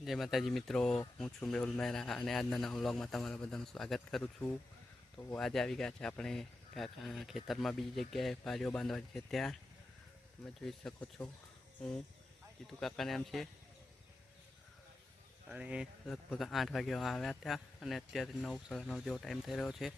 જય માતાજી મિત્રો, હું છું મેહુલ મહેરા અને આજના નવા વ્લોગમાં તમારા બધાનું સ્વાગત કરું છું. તો આજે આવી ગયા છે આપણે કાકા ખેતરમાં બીજી જગ્યાએ પાળીઓ બાંધવાની છે ત્યાં. તમે જોઈ શકો છો, હું, જીતુ કાકાને આમ છે. અને લગભગ આઠ વાગે આવ્યા હતા અને અત્યારે નવ, સાડા નવ જેવો ટાઈમ થઈ રહ્યો છે.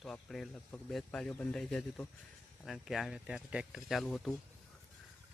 તો આપણે લગભગ બે જ પાળીઓ બંધાઈ જતી તો, કારણ કે આવ્યા ત્યારે ટ્રેક્ટર ચાલુ હતું.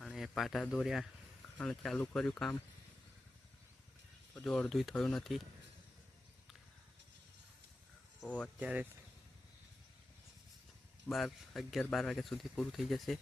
અને પાટા દોર્યા અને ચાલુ કર્યું કામ. હજુ અડધું થયું નથી. તો અત્યારે બાર, અગિયાર, બાર વાગ્યા સુધી પૂરું થઈ જશે.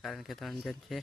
કારણ કે ત્રણ જણ છે.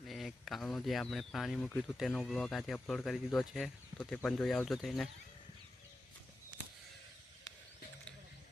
ને કાળનું જે આપણે પાણી મૂક્યું હતું તેનો બ્લોગ આજે અપલોડ કરી દીધો છે, તો તે પણ જોઈ આવજો થઈને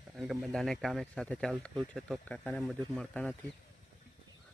કારણ કે બધાને કામ એક સાથે ચાલુ થયું છે, તો કાકાને મજૂર મળતા નથી.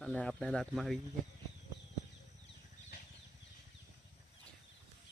અને આપણે રાતમાં આવી ગયા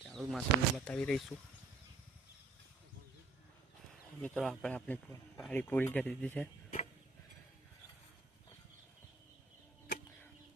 ચાલો માં બતાવી રહીશું મિત્રો, આપણે આપણી પાળી પૂરી કરી દીધી છે.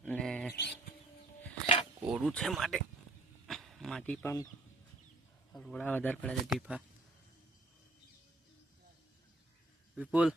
અને કોરું છે માટે? માટી પણ રોડા વધારે પડે છે ટીફા વિપુલ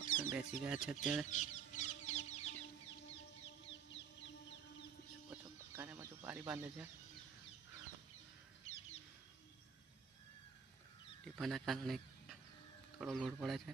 આપણે બેસી ગયા છે અત્યારે. પક્કાને બધું પારી બાંધે છે. ટીપાના કારણે થોડો લોડ પડે છે.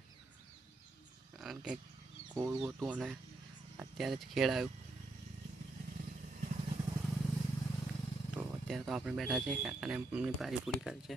કારણ કે કોળું હતું અને અત્યારે જ ખેડ આવ્યું. તો અત્યારે તો આપણે બેઠા છે કાકાને એમની પારી પૂરી કરી છે.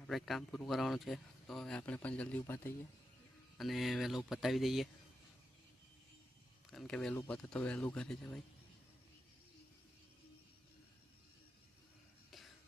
આપણે કામ પૂરું કરવાનું છે, તો હવે આપણે પણ જલ્દી ઊભા થઈએ અને વહેલું પતાવી દઈએ. કારણ કે વહેલું પતે તો વહેલું ઘરે જવાય.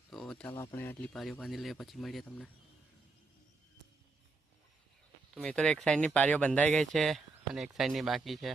તો ચાલો આપણે આટલી પારીઓ બાંધી લઈએ, પછી મળીએ તમને. તો મિત્રો, એક સાઈડની પારીઓ બંધાઈ ગઈ છે અને એક સાઈડની બાકી છે.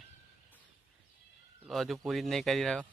હજુ પૂરી જ નહીં કરી રહ્યો.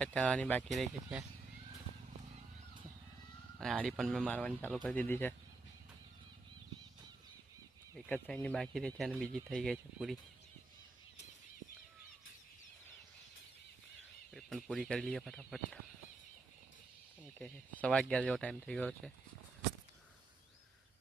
કચાવાની બાકી રહી ગઈ છે. અને આડી પણ મેં મારવાની ચાલુ કરી દીધી છે. એક જ સાઈડની બાકી રહી છે અને બીજી થઈ ગઈ છે પૂરી. એ પણ પૂરી કરી લઈએ ફટાફટ. કેમ કે સવા અગિયાર જેવો ટાઈમ થઈ ગયો છે.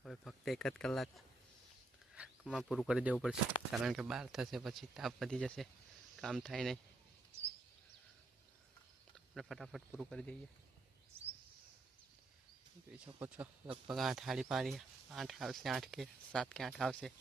હવે ફક્ત એક જ કલાકમાં પૂરું કરી દેવું પડશે. કારણ કે બહાર થશે પછી તાપ વધી જશે. કામ થાય નહીં. આપણે ફટાફટ પૂરું કરી દઈએ. જોઈ શકો છો. લગભગ આઠ હાડી પાડી. આઠ આવશે, આઠ કે સાત કે આઠ આવશે.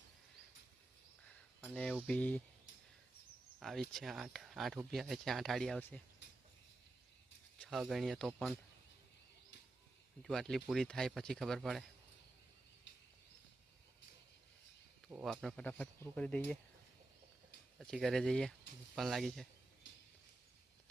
અને ઊભી આવી છે આઠ. આઠ ઊભી આવે છે, આઠ હાડી આવશે. છ ગણીએ તો પણ જો આટલી પૂરી થાય પછી ખબર પડે. તો આપણે ફટાફટ પૂરું કરી દઈએ. પછી ઘરે જઈએ. પણ લાગી છે.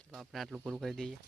ચલો આપણે આટલું પૂરું કરી દઈએ.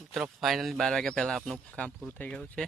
મિત્રો ફાઇનલી બાર વાગ્યા પહેલાં આપણું કામ પૂરું થઈ ગયું છે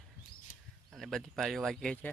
અને બધી પારીઓ વાગી ગઈ છે.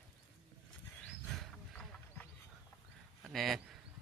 અને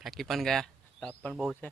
થાકી પણ ગયા તાપ પણ બહુ છે.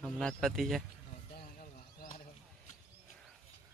હમણાં જ પતી છે.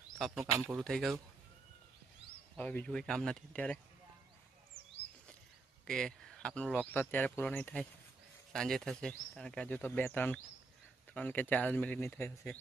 તો આપણું કામ પૂરું થઈ ગયું. હવે બીજું કંઈ કામ નથી અત્યારે. કે આપણું લોક તો અત્યારે પૂરો નહીં થાય. સાંજે થશે કારણ કે હજુ તો બે ત્રણ ત્રણ કે ચાર જ મિનિટની થઈ હશે.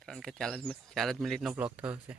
ત્રણ કે ચાર જ ચાર જ મિનિટનો બ્લોક થયો હશે.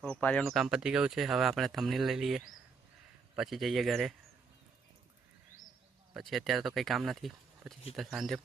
તો પારિયાનું કામ પતી ગયું છે. હવે આપણે થમની લઈ લઈએ. પછી જઈએ ઘરે. પછી અત્યારે તો કંઈ કામ નથી. પછી સીધા સાંજે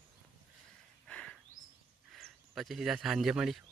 પછી સીધા સાંજે મળીશું.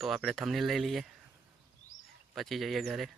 તો આપણે થમની લઈ લઈએ. પછી જઈએ ઘરે.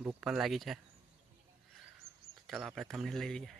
ભૂખ પણ લાગી છે. ચાલો આપણે તમને લઈ લઈએ.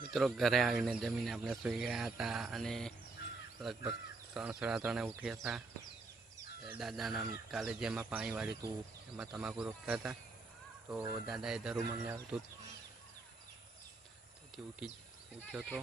મિત્રો, ઘરે આવીને જમીને આપણે સૂઈ ગયા હતા અને લગભગ ત્રણ સાડા ત્રણે ઉઠ્યા હતા. દાદાના કાલે જેમાં પાણી વાળ્યું હતું, એમાં તમાકુ રોકતા હતા. તો દાદાએ ધરું મંગાવ્યું હતું. તેથી ઉઠી, ઉઠ્યો હતો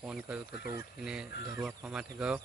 ફોન કર્યો હતો તો ઉઠીને ધરું આપવા માટે ગયો.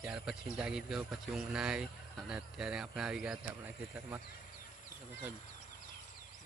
ત્યાર પછી જાગી ગયો, પછી ઊંઘ ના આવી અને અત્યારે આપણે આવી ગયા હતા આપણા ખેતરમાં.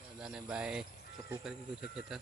દાદાને બાય ચોખ્ખું કરી દીધું છે ખેતર.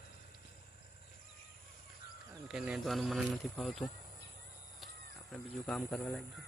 કારણ કે નેદવાનું મને નથી ફાવતું. આપણે બીજું કામ કરવા લાગ્યું.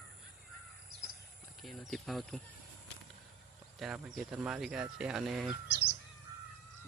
બાકી નથી ફાવતું. અત્યારે આપણે ખેતરમાં આવી ગયા છે અને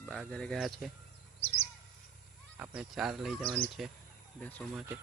બા ઘરે ગયા છે. આપણે ચાર લઈ જવાની છે ભેંસો માટે.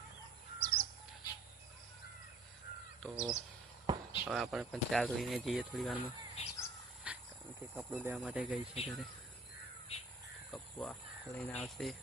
તો હવે આપણે પણ ચાર લઈને જઈએ થોડી વારમાં. કારણ કે કપડું લેવા માટે ગઈ છે ઘરે. કપવા લઈને આવશે.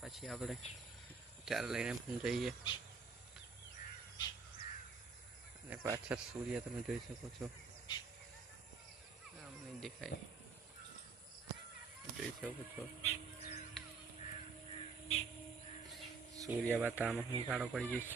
પછી આપણે ત્યારે લઈને પણ જઈએ. અને પાછળ સૂર્ય તમે જોઈ શકો છો. આમ નહીં દેખાય. જોઈ શકો છો. સૂર્ય વાતાવરણ હું કાળો પડી જઈશ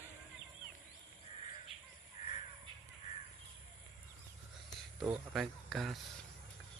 તો આપણે ઘાસ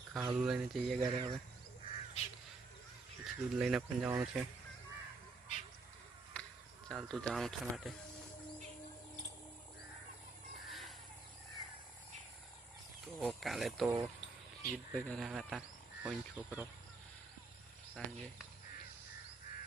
ખાલું લઈને જઈએ ઘરે હવે. દૂધ લઈને પણ જવાનું છે. ચાલતું જવાનું છે માટે. તો કાલે તો જીતભાઈ ઘરે આવ્યા હતા, કોઈ છોકરો. સાંજે.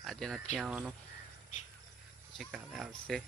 આજે નથી આવવાનો. પછી કાલે આવશે.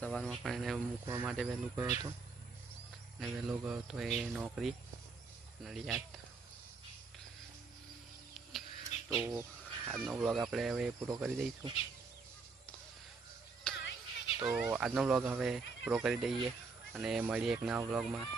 સવારમાં પણ એને મૂકવા માટે વહેલું ગયો હતો. અને વહેલો ગયો હતો એ નોકરી. નડિયાદ. તો આજનો વ્લોગ આપણે હવે પૂરો કરી દઈશું. તો આજનો વ્લોગ હવે પૂરો કરી દઈએ અને મળીએ એક નવા વ્લોગમાં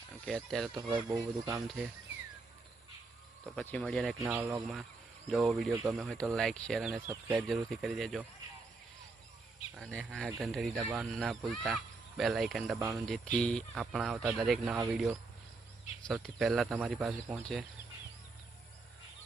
કારણ કે અત્યારે તો હવે બહુ બધું કામ છે. તો પછી મળીએ એક નવા વ્લોગમાં જો વીડિયો ગમે હોય તો લાઇક શેર અને સબસ્ક્રાઈબ જરૂરથી કરી દેજો. અને હા, ઘંટડી દબાવવાનું ના ભૂલતા. બે લાઇકન દબાવવાનું, જેથી આપણા આવતા દરેક નવા વીડિયો સૌથી પહેલાં તમારી પાસે પહોંચે.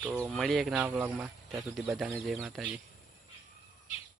તો મળીએ એક નવા બ્લોગમાં ત્યાં સુધી બધાને જય માતાજી.